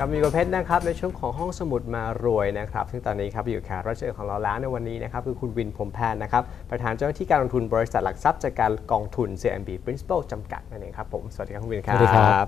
กับมีกบเพชรนะครับในช่วงของห้องสมุดมารวยนะครับ ซึ่งตอนนี้ครับอยู่แขกรับเชิญของเราแล้วในวันนี้นะครับคือคุณวินพรหมแพนนะครับประธานเจ้าหน้าที่การลงทุนบริษัทหลักทรัพย์จากการกองทุน CMB Principal จำกัดนั่นเองครับผมสวัสดีครับคุณวินครับสวัสดีครับ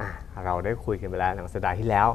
อะเราได้คุยกันไปแล้วหลังสัปดาห์ที่แล้ว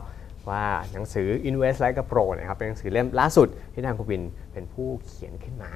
ว่าหนังสือ Invest Like a Pro นะครับเป็นหนังสือเล่มล่าสุดที่ทางคุณวินเป็นผู้เขียนขึ้นมา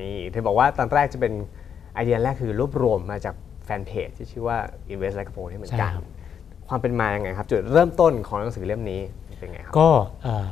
นี่เธอบอกว่าตอนแรกจะเป็นไอเดียแรกคือรวบรวมมาจากแฟนเพจที่ชื่อว่า Invest Like a Pro นี่เหมือนกันใช่ ครับความเป็นมายังไงครับจุดเริ่มต้นของหนังสือเล่มนี้เป็นไงครับ ก็เอ่อ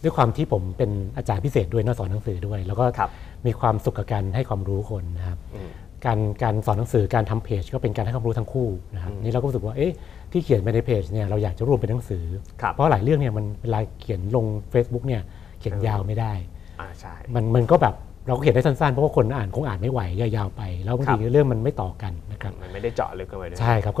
ด้วยความที่ผมเป็นอาจารย์พิเศษด้วยนะสอนหนังสือด้วย แล้วก็ครับ มีความสุขกับการให้ความรู้คนนะครับ อืม การการสอนหนังสือการทำเพจก็เป็นการให้ความรู้ทั้งคู่นะครับนี่เราก็รู้สึกว่าเอ๊ะที่เขียนไปในเพจเนี่ยเราอยากจะรวมเป็นหนังสือ ครับเพราะหลายเรื่องเนี่ยมันเวลาเขียนลง Facebook เนี่ยเขียนยาวไม่ได้ อ่าใช่ มันมันก็แบบ เราก็เขียนได้สั้นๆ เพราะว่าคนอ่านคงอ่านไม่ไหวยาวๆไป แล้วบางครัทีบเรื่องมันไม่ต่อกันนะครับมันไม่ได้เจาะลึกกันไปด้วยใช่ครับก็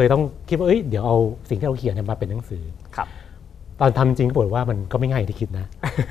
เลยต้องคิดว่าเอ้ยเดี๋ยวเอาสิ่งที่เราเขียนเนี่ยมาเป็นหนังสือครับ ตอนทำจริงก็บอกว่ามันก็ไม่ง่ายอย่างที่คิดนะ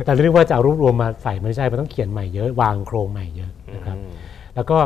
แต่เรื่องว่าจะเอารวบรวมมาใส่มันไม่ใช่มันต้องเขียนใหม่เยอะวางโครงใหม่เยอะนะครับอืมแล้วก็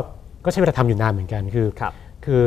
ก็ใช้เวลาทำอยู่นานเหมือนกันคือครับคือ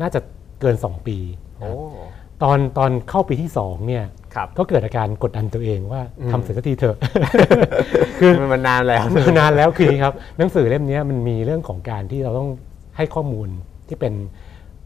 น่าจะเกิน 2 ปีโอ้นะครับตอนตอนเข้าปีที่2เนี่ยครับ ก็เกิดอาการกดดันตัวเองว่าอืมทำเสร็จสักทีเถอะคือมันมันนานแล้วนานแล้วคืออย่างนี้ครับ หนังสือเล่มนี้มันมีเรื่องของการที่เราต้องให้ข้อมูลที่เป็น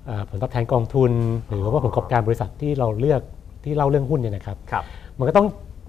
เอ่อผลตอบแทนกองทุน หรือว่าผลประกอบการบริษัทที่เราเลือกที่เล่าเรื่องหุ้นเนี่ยนะครับครับมันก็ต้อง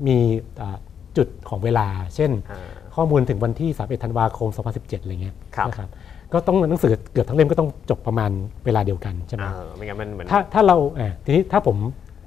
มีอ่าจุดของเวลา เช่นอ่าข้อมูลถึงวันที่31ธันวาคม 2017 อะไรเงี้ยครับนะครับก็ต้องหนังสือเกือบทั้งเล่มก็ต้องจบประมาณเวลาเดียวกันใช่ไหมเออไม่งั้นมันเหมือนถ้าถ้าเราอะทีนี้ถ้าผม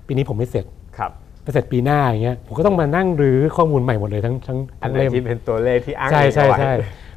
ปีนี้ผมไม่เสร็จครับ ไปเสร็จปีหน้าอย่างเงี้ยผมก็ต้องมานั่งรื้อข้อมูลใหม่หมดเลยทั้งทั้งอันทั้งไหนเล่มที่เป็นตัวเลขที่อ้างใช่ใช่อิงเอาไว้ใช่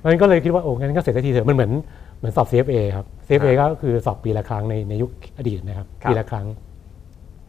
มันก็เลยคิดว่าโอ้งั้นก็เสร็จสักทีเถอะมันเหมือนเหมือนสอบ CFA ครับ CFA ก็คือสอบปีละครั้งในในยุคอดีตนะครับครับปีละครั้ง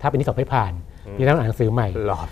ถ้าเป็นที่สอบไม่ผ่านปีหน้าต้องอ่านหนังสือใหม่หลอด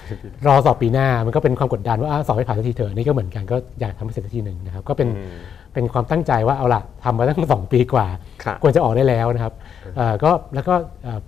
รอสอบปีหน้ามันก็เป็นความกดดันว่าอะสอบให้ผ่านสักทีเถอะนี่ก็เหมือนกันก็อยากทำให้เสร็จสักทีหนึ่งนะครับก็เป็นอืมเป็นความตั้งใจว่าเอาละทำมาตั้งสองปีกว่าครับควรจะออกได้แล้วนะครับเอ่อก็แล้วก็เอ่อ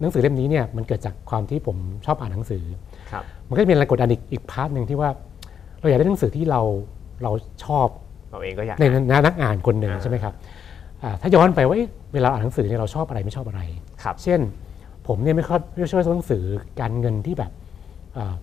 หนังสือเล่มนี้เนี่ยมันเกิดจากความที่ผมชอบอ่านหนังสือครับมันก็จะเป็นแรงกดดันอีกอีกพาร์ทหนึ่งที่ว่า เราอยากได้หนังสือที่เราเราชอบเราเองก็อยากในในนักอ่านคนหนึ่งอ่าใช่ไหมครับอ่าถ้าย้อนไปว่าเอ๊ะเวลาอ่านหนังสือเนี่ยเราชอบอะไรไม่ชอบอะไรครับเช่น ผมเนี่ยไม่ค่อยไม่ชอบหนังสือการเงินที่แบบอ่า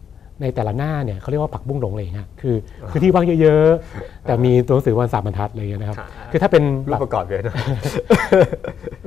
ในแต่ละหน้าเนี่ยเขาเรียกว่าผักบุ้งหลงเหลงอะคือคือที่ว่างเยอะๆ แต่มีตัวหนังสือวันสามบรรทัดอะไรอย่างเงี้ยนะครับครับ คือถ้าเป็นรูแบปบประกอบเยอะหนะ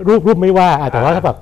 รูปรูปไม่ว่าอะแต่ว่าอ่าถ้าแบบ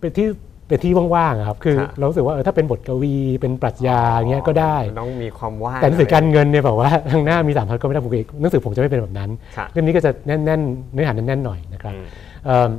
เป็นที่ เป็นที่ว่างๆอะครับคือครับเรารู้สึกว่าเออถ้าเป็นบทกวีเป็นปรัชญาอย่างเงี้ยก็ได้ต้องมีความว่างแต่หนังสือการเงินเนี่ยแบบว่าทางหน้ามีสามพันก็ไม่ได้ผมเองหนังสือผมจะไม่เป็นแบบนั้นครับเล่มนี้ก็จะแน่นๆเนื้อหาแน่นๆหน่อยนะครับอืมเอิ่ม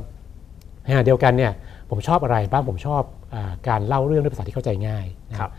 ในขณะเดียวกันเนี่ยผมชอบอะไรบ้างผมชอบอาการเล่าเรื่องด้วยภาษาที่เข้าใจง่ายนะครับ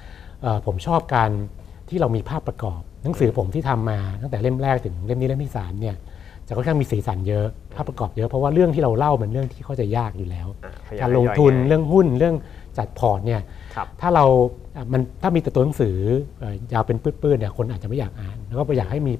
เอ่อผมชอบการที่เรามีภาพประกอบ หนังสือผมที่ทำมาตั้งแต่เล่มแรกถึงเล่มนี้เล่มที่สามเนี่ย จะค่อนข้างมีสีสันเยอะภาพประกอบเยอะเพราะว่าเรื่องที่เราเล่ามันเรื่องที่เข้าใจยากอยู่แล้วอะพยยมการลงทุนย่อยๆเรื่องหุ้นเรื่องจัดพอร์ตเนี่ยครับถ้าเราอะมันถ้ามีแต่ตัวหนังสือเอ่อยาวเป็นปื้ดๆเนี่ยคนอาจจะไม่อยากอ่าน แล้วก็อยากให้มี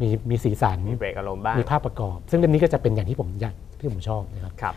มีมีสีสันมีเบรกอารมณ์บ้างมีภาพประกอบ ซึ่งเล่มนี้ก็จะเป็นอย่างที่ผมอยากที่ผมชอบนะครับครับ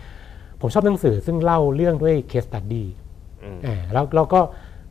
ผมชอบหนังสือซึ่งเล่าเรื่องด้วย case study อืมอ่าแล้วเราก็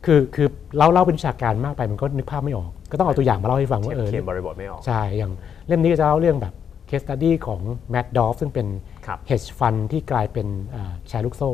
คือคือเล่าเล่าเป็นวิชาการมากไปมันก็นึกภาพไม่ออก ก็ต้องเอาตัวอย่างมาเล่าให้ฟังว่าเออเขียนบริบทไม่ออกใช่อย่างเล่มนี้ก็จะเล่าเรื่องแบบ case study ของ Matt Dolph ซึ่งเป็นครับ hedge fund ที่กลายเป็นอ่าแชร์ลูกโซ่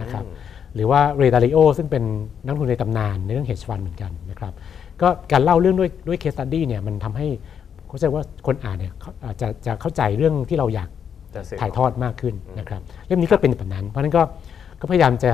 นะครับอืมหรือว่าเรดาริโอซึ่งเป็นนักลงทุนในตำนานในเรื่อง hedge fund เหมือนกันนะครับก็การเล่าเรื่องด้วยด้วย case study เนี่ยมันทำให้เข้าใจว่าคนอ่านเนี่ยเขาอาจจะจะเข้าใจเรื่องที่เราอยากจะสื่อถ่ายทอดมากขึ้นนะครับเล่มนี้ก็เป็นแบบนั้น เพราะฉะนั้นก็ก็พยายามจะ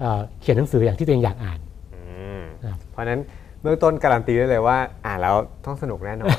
เอ่อเขียนหนังสืออย่างที่ตัวเองอยากอ่านอืมครับเพราะฉะนั้นเบื้องต้นการันตีได้เลยว่า อ่านแล้วต้องสนุกแน่นอน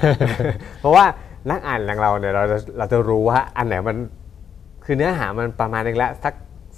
เพราะว่า นักอ่านอย่างเราเนี่ยเราจะเราจะรู้ว่าอันไหนมันคือเนื้อหามันประมาณนึงแล้วสัก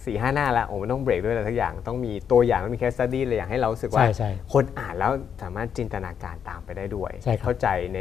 สี่ห้าหน้าแล้วโอ้มันต้องเบรกด้วยอะไรสักอย่าง ต้องมีตัวอย่างต้องมี case study อะไรอย่างให้เรารู้สึกว่าใช่ใช่คนอ่านแล้วสามารถจินตนาการตามไปได้ด้วยใช่ครับเข้าใจใน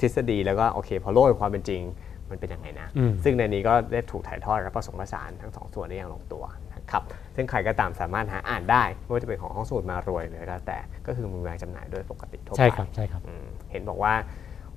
ทฤษฎีแล้วก็โอเค พอโลกแห่งความเป็นจริงมันเป็นยังไงนะอืมซึ่งในนี้ก็ได้ถูกถ่ายทอดและผสมผสานทั้งสองส่วนได้อย่างลงตัวนะครับซึ่งใครก็ตามสามารถหาอ่านได้ไม่ว่าจะเป็นของห้องสมุดมารวยเลยก็แล้วแต่ก็คือมีวางจำหน่ายโดยปกติทั่วไปใช่ครับใช่ครับอืมเห็นบอกว่า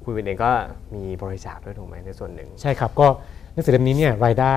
คุณวินเองก็มีบริจาคด้วยถูกไหมในส่วนหนึ่ง ใช่ครับ ก็หนังสือเล่มนี้เนี่ยรายได้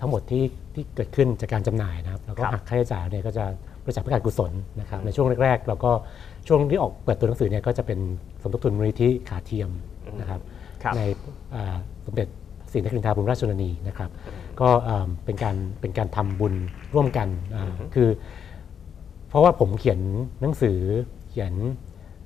ทั้งหมดที่ที่เกิดขึ้นจากการจำหน่ายนะครับแล้วก็ครับหักค่าใช้จ่ายเนี่ยก็จะบริจาคเพื่อการกุศลนะครับในช่วงแรกๆเราก็ช่วงที่ออกเปิดตัวหนังสือเนี่ยก็จะเป็นสมทบทุนมูลนิธิขาเทียมนะครับครับในอ่าสมเด็จศรีนครินทราบรมราชชนนีนะครับก็เอ่อเป็นการเป็นการทำบุญร่วมกันอ่าคือ เพราะว่าผมเขียนหนังสือเขียน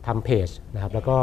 ทำเพจนะครับแล้วก็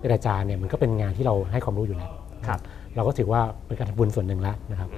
เป็นอาจารย์เนี่ยมันก็เป็นงานที่เราให้ความรู้อยู่แล้วครับเราก็ถือว่าเป็นการทำบุญส่วนหนึ่งแล้วนะครับ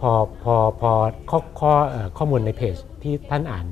พอพอพอข้อข้อเอ่อข้อมูลในเพจที่ท่านอ่าน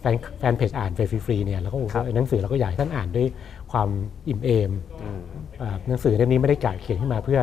แฟนแฟนเพจอ่านฟรีๆเนี่ยแล้วก็บอกครับว่าหนังสือเราก็อยากให้ท่านอ่านด้วยความอิ่มเอมอืมเอ่อหนังสือเล่มนี้ไม่ได้กะเขียนขึ้นมาเพื่อ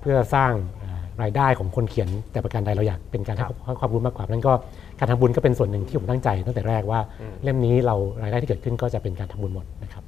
เพื่อสร้างเอ่อรายได้ของคนเขียนแต่ประการใดเราอยากเป็นการให้ครับให้ความรู้มากกว่านั้นก็การทำบุญก็เป็นส่วนหนึ่งที่ผมตั้งใจตั้งแต่แรกว่าเล่มนี้เรารายได้ที่เกิดขึ้นก็จะเป็นการทำบุญหมดนะครับได้ครับอะ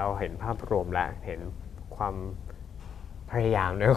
เราเห็นภาพรวมแล้วเห็นความพยายามนะ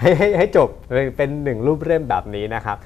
ให้ให้ให้จบเป็นหนึ่งรูปเล่มแบบนี้นะครับ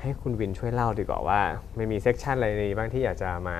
ให้คุณวินช่วยเล่าดีกว่าว่าไม่มีเซกชันอะไรในนี้บ้างที่อยากจะมา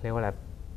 เรียกว่าอะไร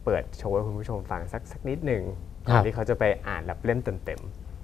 เปิดโชว์ให้คุณผู้ชมฟังสักสักนิดหนึ่งก่อนครับที่เขาจะไปอ่านแบบเล่มเต็ม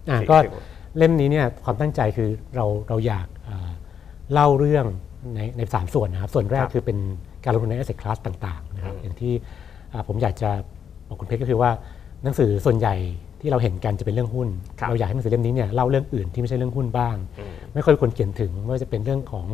อ่าสิ่งก็ที่เล่มนี้เนี่ยความตั้งใจคือเราเราอยากเอ่อเล่าเรื่องในในสามส่วนนะครับ ส่วนแรกครับคือเป็นการลงทุนใน asset class ต่างๆนะครับอืมอย่างที่อ่าผมอยากจะ บอกคุณเพชรก็คือว่าหนังสือส่วนใหญ่ที่เราเห็นกันจะเป็นเรื่องหุ้นครับเราอยากให้หนังสือเล่มนี้เนี่ยเล่าเรื่องอื่นที่ไม่ใช่เรื่องหุ้นบ้างอืมไม่ค่อยมีคนเขียนถึงไม่ว่าจะเป็นเรื่องของ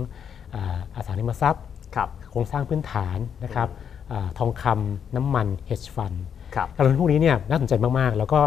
อ่าอสังหาริมทรัพย์ครับโครงสร้างพื้นฐานนะครับอาทองคำน้ำมัน hedge fund ครับการลงทุนพวกนี้เนี่ยน่าสนใจมากๆ แล้วก็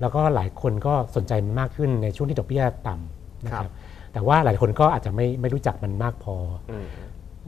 แล้วก็หลายคนก็สนใจมันมากขึ้นในช่วงที่ดอกเบี้ยต่ำนะคครัรับบแต่ว่าหลายคนก็อาจจะไม่ไม่รู้จักมันมากพออืม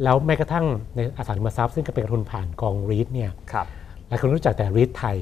แล้วแม้กระทั่งในอสังหาริมทรัพย์ซึ่งก็เป็นการลงทุนผ่านกอง REIT เนี่ยครับห ลายคนรู้จักแต่ REIT ไทย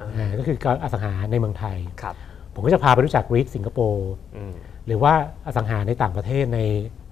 อ่าอ่าก็คือการอสังหาในเมืองไทยครับผมก็จะพาไปรู้จัก REIT สิงคโปร์อืมหรือว่าอสังหาในต่างประเทศใน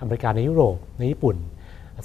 อเมริกาในยุโรปในญี่ปุ่น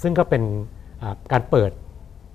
ซึ่งก็เป็นอ่าการเปิด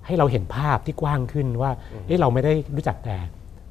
ให้เราเห็นภาพที่กว้างขึ้นว่าเอ๊ะเราไม่ได้รู้จักแต่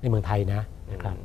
ในเมืองไทยนะนะครับ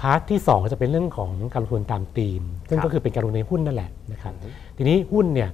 part ที่ 2 จะเป็นเรื่องของการลงทุนตามธีม ซึ่งครับก็คือเป็นการลงทุนในหุ้นนั่นแหละนะครับทีนี้หุ้นเนี่ย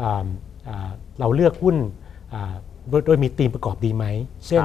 อ่าอ่าเราเลือกหุ้นอ่าโดยโดยมีธีมประกอบดีไหม เช่น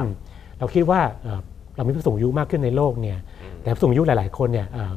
เราคิดว่าเอ่อเรามีผู้สูงอายุมากขึ้นในโลกเนี่ยแต่ผู้สูงอายุหลาย ๆ คนเนี่ยเอ่อ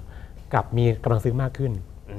กลับมีกำลังซื้อมากขึ้น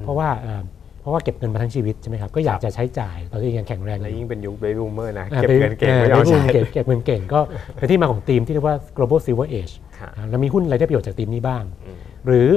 เพราะว่าเอ่อเพราะว่าเก็บเงินมาทั้งชีวิตใช่ไหมครับก็อยากจะใช้จ่ายตอนที่ยังแข็งแรงอยู่และยิ่งเป็นยุค baby boomer นะอ่าเก็บเงินเก่งอ่าไม่ยอมไปหุ้นใช้เก็บเก็บเงินเก่งก็เป็นที่มาของธีมที่เรียกว่า global silver age ครับอ่าแล้วมีหุ้นอะไรได้ประโยชน์จากธีมนี้บ้างอืมหรือ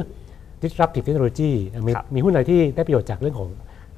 disruptive technology อะมีครับมีหุ้นอะไรที่ได้ประโยชน์จากเรื่องของ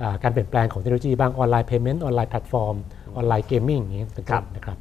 อาการเปลี่ยนแปลงของเทคโนโลยีบ้างออนไลน์ payment ออนไลน์แพลตฟอร์มออนไลน์เกมมิ่งอย่างนี้เป็นครัต้บนนะครับ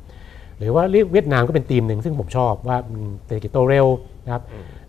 หรือว่าเวียดนามก็เป็นธีมหนึ่งซึ่งผมชอบว่ามันเศรษฐกิจโตเร็วนะครับ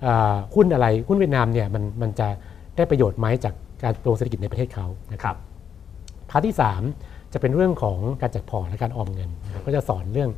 อ่าหุ้นอะไรหุ้นเวียดนามเนี่ยมันมันจะได้ประโยชน์ไหมจากการโตเศรษฐกิจในประเทศเขานะครับครับ part ที่ 3 จะเป็นเรื่องของการจัดพอร์ตและการออมเงินนะครับก็จะสอนเรื่อง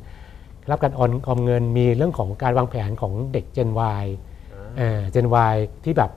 รับการออมออมเงินมีเรื่องของการวางแผนของเด็ก Gen Y เอ่อ Gen Y ที่แบบ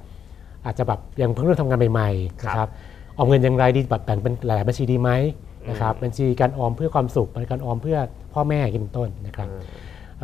อาจจะแบบยังเพิ่งเริ่มทำงานใหม่ๆครับนะครับออมเงินอย่างไรดีแบบแบ่งเป็นหลายๆบัญชีดีไหมนะครับบัญชีการออมเพื่อความสุขการออมเพื่อ พ่อแม่อย่างนี้เป็นต้นนะครับ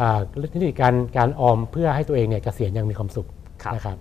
อ่าทีนี้การการออมเพื่อให้ตัวเองเนี่ยเกษียณอย่างมีความสุขครับนะครับ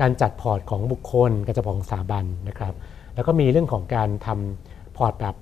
การจัดพอร์ตของบุคคลการจัดพอร์ตของสถาบันนะครับ แล้วก็มีเรื่องของการทำพอร์ตแบบ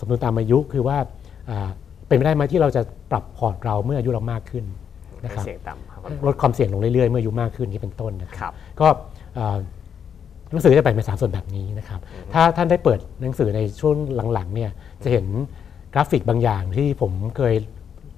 สมดุลตามอายุคือว่าอ่าเป็นไปได้ไหมที่เราจะปรับพอร์ตเราเมื่ออายุเรามากขึ้นนะให้ครับเสี่ยงต่ำครับลดความเสี่ยงลงเรื่อยๆ เมื่ออายุมากขึ้นนี่เป็นต้นนะครับครับ ก็เอ่อหนังสือจะแบ่งเป็นสามส่วนแบบนี้นะครับ ถ้าท่านได้เปิดหนังสือในช่วงหลังๆเนี่ยจะเห็น กราฟิกบางอย่างที่ผมเคย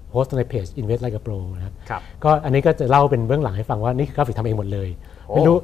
โพสต์ในเพจ Invest Like a Pro นะครับครับ ก็อันนี้ก็จะเล่าเป็นเบื้องหลังให้ฟังว่านี่คือกราฟิกทำเองหมดเลยโอ้ไม่รู้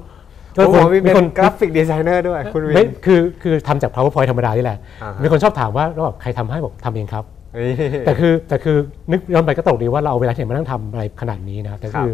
โอ้โหมีมีเป็คนกราฟิกกดีไซเนอร์ด้วย คุณวิไม่นคือคือทำจาก powerpoint ธรรมดานี่แหละอ่าฮะมีคนชอบถามว่าเราแบบใครทำให้บอกทำเองครับนี่แต่คือแต่คือนึกย้อนไปก็ตลกดีว่าเราเอาเวลาที่ไหนมานั่งทำอะไรขนาดนี้นะแต่คือ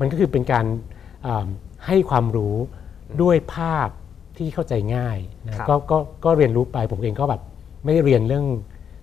มันก็คือเป็นการอ่าให้ความรู้ด้วยภาพที่เข้าใจง่ายนะครับก็ก็ก็เรียนรู้ไปผมเองก็แบบไม่ได้เรียนเรื่อง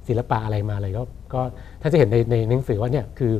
ศิลปะอะไรมาเลยก็ก็ถ้าจะเห็นในในหนังสือว่าเนี่ยคือ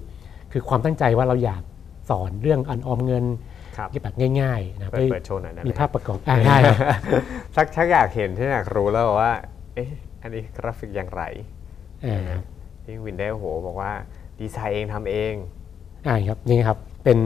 คือความตั้งใจว่าเราอยากสอนเรื่องการออมเงินครับแบบง่ายๆนะเปิดเปิดโชว์หน่อยได้ไหมมีภาพประกอบอ่าได้ครับชักชักอยากเห็นที่อยากรู้แล้วว่าเอ๊ะอันนี้กราฟิกอย่างไรอ่าที่วินได้โอ้โหบอกว่าดีไซน์เองทำเองอ่าครับนี่ครับเป็น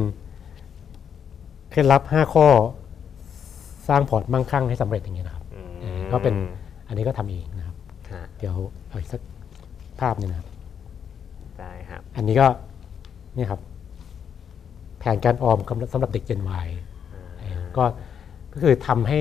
เคล็ดลับ 5 ข้อสร้างพอร์ตมั่งคั่งให้สำเร็จอย่างเงี้ยนะครับอืมเออก็เป็นอันนี้ก็ทำเองนะครับฮะเดี๋ยวเอาอีกสักภาพหนึงนะครับ ได้ครับ อันนี้ก็นี่ครับ แผนการออมสำหรับเด็ก Gen Y เออก็ก็คือทำให้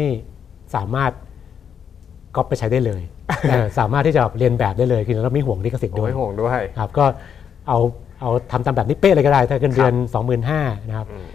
สามารถก๊อปไปใช้ได้เลยเออสามารถที่จะเรียนแบบได้เลย คือเราไม่ห่วงลิขสิทธิ์โอ้ด้วยยห่วงด้วยครับ ก็เอาเอาทำตามแบบนี้เป๊ะเลยก็ได้ ถ้าเงินเดือน 25,000นะครับอืม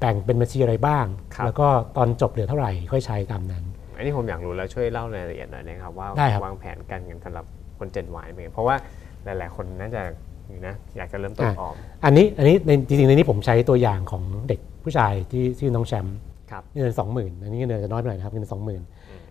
แบ่งเป็นบัญชีอะไรบ้างครับแล้วก็ตอนจบเหลือเท่าไหร่ค่อยใช้ตามนั้น อันนี้ผมอยากรู้แล้วช่วยเล่ารายละเอียดหน่อยนะครับว่าได้ครับ วางแผนการเงินสำหรับคนเจนวายเป็นไงเพราะว่าหลาย ๆ คนน่าจะอยู่นะอยากจะเริ่มต้นอะออมอันนี้อันนี้ในจริงๆในนี้ผมใช้ตัวอย่างของเด็กผู้ชายที่ชื่อน้องแชมป์ครับ เงินสองหมื่นอันนี้เงินเดือนจะน้อยหน่อยนะครับเงินสองหมื่น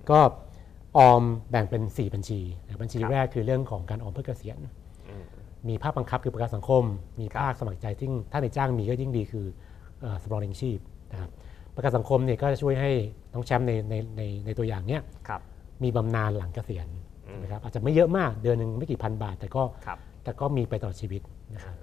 ก็ออมแบ่งเป็น 4 บัญชีนะบัญชีครับ แรกคือเรื่องของการออมเพื่อเกษียณ อืม มีภาคบังคับคือประกันสังคม มีครับภาคสมัครใจที่ถ้าในจ้างมีก็ยิ่งดีคือเอ่อสำรองเลี้ยงชีพนะครับประกันสังคมเนี่ยก็จะช่วยให้ น้องแชมป์ในในในในตัวอย่างเนี้ยครับ มีบำนาญหลังเกษียณอืมนะครับอาจจะไม่เยอะมากเดือนหนึ่งไม่กี่พันบาท แต่ก็ครับแต่ก็มีไปตลอดชีวิตนะครับ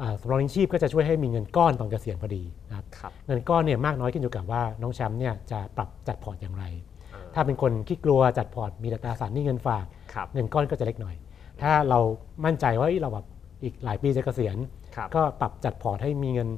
อ่าสำรองเลี้ยงชีพก็จะช่วยให้มีเงินก้อนตอนเกษียณพอดีนะครับครับ เงินก้อนเนี่ยมากน้อยขึ้นอยู่กับว่าน้องแชมป์เนี่ยจะปรับจัดพอร์ตอย่างไรอ่าถ้าเป็นคนขี้กลัวจัดพอร์ตมีแต่ตราสารหนี้เงินฝาก ครับเงินก้อนก็จะเล็กหน่อย ถ้าเรามั่นใจว่าเอ้ยเราแบบอีกหลายปีจะเกษียณ ครับ ก็ปรับจัดพอร์ตให้มีเงิน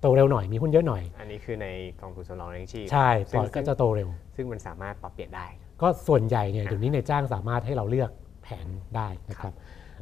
โตเร็วหน่อยมีหุ้นเยอะหน่อย อันนี้คือในกองทุนสำรองเลี้ยงชีพใช่พซึ่งอร์ตก็จะโตเร็ว ซึ่งมันสามารถปรับเปลี่ยนได้ ก็ส่วนใหญ่เนี่ยเดี๋ยวนี้ในจ้างสามารถให้เราเลือกแผนได้นะครับ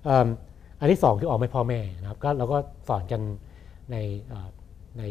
เอิ่มอันที่สองคือออมให้พ่อแม่นะครับก็เราก็สอนกันในเอ่อใน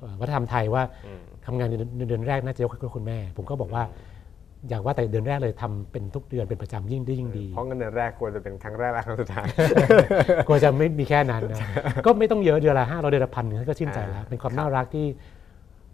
เอ่อวัฒนธรรมไทยว่าอืมทำงานเดือนเดือนแรกน่าจะยกให้คุณแม่ ผมก็บอกว่า อยากว่าแต่เดือนแรกเลยทำเป็นทุกเดือนเป็นประจำยิ่งได้ยิ่งดี เพราะเงินเดือนแรกควรจะเป็นครั้งแรกและครั้งสุดท้ายกลัวจะไม่มีแค่นั้นนะก็ไม่ต้องเยอะเดือนละห้าเราเดือนละพันหนึ่งก็ชื่นใจแล้วอ่าเป็นความน่ารักที่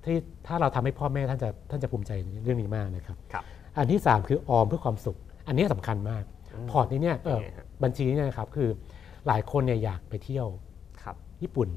ที่ถ้าเราทำให้พ่อแม่ท่านจะท่านจะภูมิใจในเรื่องนี้มากนะครับครับอันที่ 3 คือออมเพื่อความสุข อันนี้สำคัญมาก พอร์ตนี้เนี่ยเอ่อยังไงฮะบัญชีนี้เนยนะครับคือหลายคนเนี่ยอยากไปเที่ยวครับญี่ปุ่น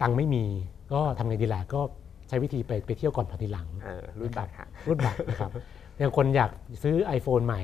ตังค์ไม่มีก็ทำไงดีล่ะก็ใช้วิธีไปไปเที่ยวก่อนผ่อนทีหลังเออรุ่นบัตรฮะรูดบัตรนะครับอย่างคนอยากซื้อ iPhone ใหม่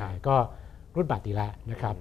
ครับอ่าก็รูดบัตรดีละนะครับ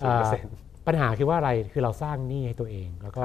ศูนย์เปอร์เซ็นต์อ่าปัญหาคือว่าอะไรคือเราสร้างหนี้ให้ตัวเอง แล้วก็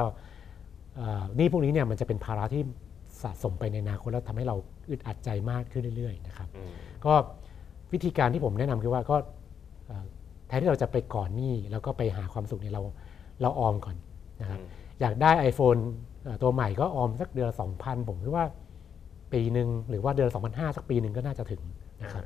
เอ่อหนี้พวกนี้เนี่ยมันจะเป็นภาระที่สะสมไปในอนาคตแล้วทำให้เราอึดอัดใจมากขึ้นเรื่อยๆนะครับอืมก็วิธีการที่ผมแนะนำคือว่าก็เอ่อแทนที่เราจะไปก่อนหนี้แล้วก็ไปหาความสุขเนี่ยเราเราออมก่อนนะครับอืมอยากได้ iPhone เอ่อ ตัวใหม่ก็ออมสักเดือนละ2,000ผมคิดว่าปีหนึ่งหรือว่าเดือน2,500สักปีหนึ่งก็น่าจะถึงนะครับ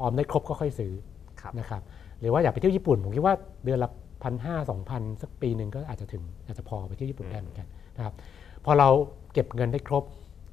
ออมได้ครบก็ค่อยซื้อครับนะครับหรือว่าอยากไปเที่ยวญี่ปุ่น ผมคิดว่าเดือนละพันห้าสองพันสักปีหนึ่งก็อาจจะถึงอาจจะพอไปเที่ยวญี่ปุ่นได้เหมือนกันนะครับพอเราเก็บเงินได้ครบ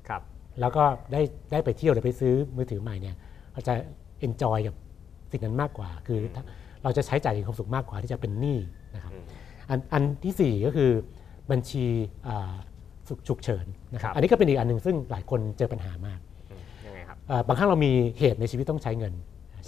ครับ แล้วก็ได้ได้ไปเที่ยวหรือไปซื้อมือถือใหม่เนี่ยเราจะ enjoy กับสิ่งนั้นมากกว่า คือถ้าเราจะใช้จ่ายอย่างความสุขมากกว่าที่จะเป็นหนี้นะครับอืมอันอันที่สี่ก็คือบัญชีอ่า ฉุกฉุกเฉินนะครัครับบอันนี้ก็เป็นอีกอันหนึ่งซึ่งหลายคนเจอปัญหามากอืมยังไงครับอ่าบางครั้งเรามีเหตุในชีวิตต้องใช้เงิน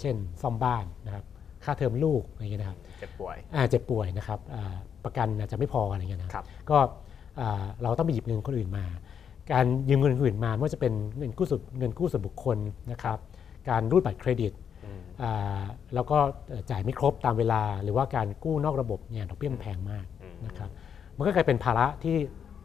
เช่นซ่อมบ้านนะครับ ค่าเทอมลูกอะไรอย่างเงี้ยนะครับ เจ็บป่วยอ่าเจ็บป่วยนะครับอ่าประกันอาจจะไม่พออะไรเงี้ยนะครับ ก็อ่าเราต้องไปหยิบเงินคนอื่นมา การยืมเงินคนอื่นมาไม่ว่าจะเป็นเงินกู้ส่วนเงินกู้ส่วนบุคคลนะครับ การรูดบัตรเครดิตอืมอ่าแล้วก็เอ่อจ่ายไม่ครบตามเวลา หรือว่าการกู้นอกระบบเนี่ยดอกเบี้ยมันแพงมากอืมนะครับ มันก็กลายเป็นภาระที่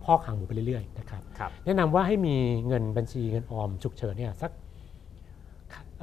พอกหางหมูไปเรื่อยๆนะครับครับแนะนำว่าให้มีเงินบัญชีเงินออมฉุกเฉินเนี่ยสัก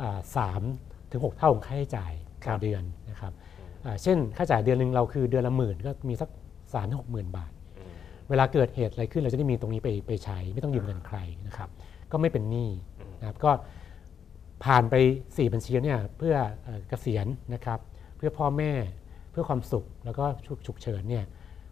อ่าสามถึงหกเท่าของค่าใช้จ่ายครัต่อบเดือนนะครับอ่าเช่นค่าจ่ายเดือนหนึ่งเราคือเดือนละหมื่นก็มีสักสามถึงหกหมื่นบาทอืมเวลาเกิดเหตุอะไรขึ้นเราจะได้มีตรงนี้ไปไปใช้ ไม่ต้องยืมเงินใครนะครับก็ไม่เป็นหนี้อืมนะครับก็ผ่านไป 4 บัญชีเนี่ยเพื่อเอ่อเกษียณนะครับเพื่อพ่อแม่เพื่อความสุขแล้วก็ฉุกฉุกเฉินเนี่ย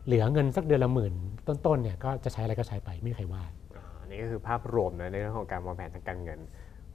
เหลือเงินสักเดือนละหมื่นต้นๆเนี่ยก็จะใช้อะไรก็ใช้ไปไม่มีใครว่าอ่าอันนี้ก็คือภาพรวมนะในเรื่องของการวางแผนทางการเงิน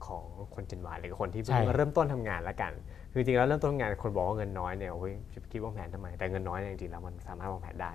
ของคนเจนวายหรือคนที่เพิ่ใช่งมาเริ่มต้นทำงานละกัน คือจริงๆแล้วเริ่มต้นทำงานคนบอกว่าเงินน้อยเนี่ยโอ้ยจะคิดวางแผนทำไมแต่เงินน้อยเนี่ยจริงๆแล้วมันสามารถวางแผนได้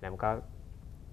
แล้วมันก็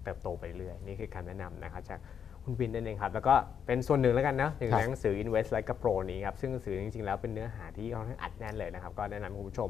เติบโตไปเรื่อยนี่คือการแนะนำนะครับจาก คุณวินนั่นเองครับ แล้วก็เป็นส่วนหนึ่งแล้วกันนะอย่างครับหนังสือ Invest Like a Pro นี้ครับ ซึ่งหนังสือจริงๆแล้วเป็นเนื้อหาที่ค่อนข้างอัดแน่นเลยนะครับ ก็แนะนำให้คุณผู้ชม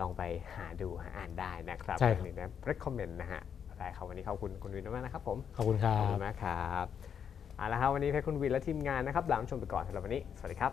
ลองไปหาดูหาอ่านได้นะครับใช่ครับอันนี้นะ recommend นะฮะได้ครับวันนี้ขอบคุณคุณวินมากๆนะครับผม ขอบคุณครัขอบคุบ ณมากครับเอาละครับวันนี้เพชรคุณวินและทีมงานนะครับลาคุณผู้ชมไปก่อนสำหรับวันนี้ สวัสดีครั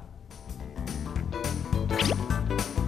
บ